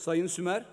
Sayın Sümer.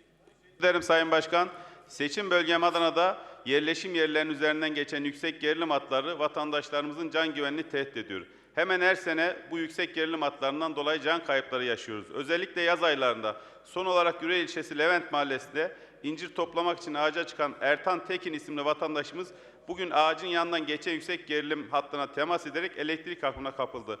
ederim Sayın Başkan. Seçim bölgem Adana'da yerleşim yerlerinin üzerinden geçen yüksek gerilim hatları vatandaşlarımızın can güvenliğini tehdit ediyor. Hemen her sene bu yüksek gerilim hatlarından dolayı can kayıpları yaşıyoruz. Özellikle yaz aylarında son olarak Yüreğir ilçesi Levent mahallesinde incir toplamak için ağaca çıkan Ertan Tekin isimli vatandaşımız bugün ağacın yanından geçen yüksek gerilim hattına temas ederek elektrik akımına kapıldı.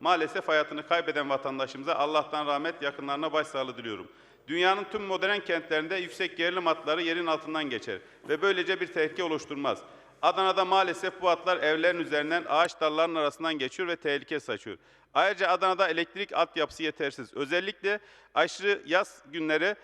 Maalesef hayatını kaybeden vatandaşımıza Allah'tan rahmet yakınlarına başsağlığı diliyorum. Dünyanın tüm modern kentlerinde yüksek gerilim hatları yerin altından geçer ve böylece bir tehlike oluşturmaz. Adana'da maalesef bu hatlar evlerin üzerinden ağaç dallarının arasından geçiyor ve tehlike saçıyor. Ayrıca Adana'da elektrik altyapısı yetersiz. Özellikle aşırı yaz günleri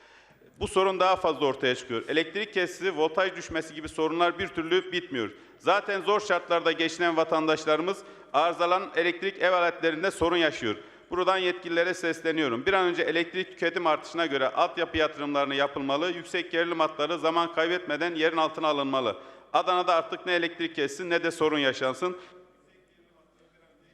bu sorun daha fazla ortaya çıkıyor. Elektrik kesisi, voltaj düşmesi gibi sorunlar bir türlü bitmiyor. Zaten zor şartlarda geçinen vatandaşlarımız arızalanan elektrik ev aletlerinde sorun yaşıyor. Buradan yetkililere sesleniyorum. Bir an önce elektrik tüketim artışına göre altyapı yatırımlarını yapılmalı, yüksek gerilim hatları zaman kaybetmeden yerin altına alınmalı. Adana'da artık ne elektrik kessin ne de sorun yaşansın.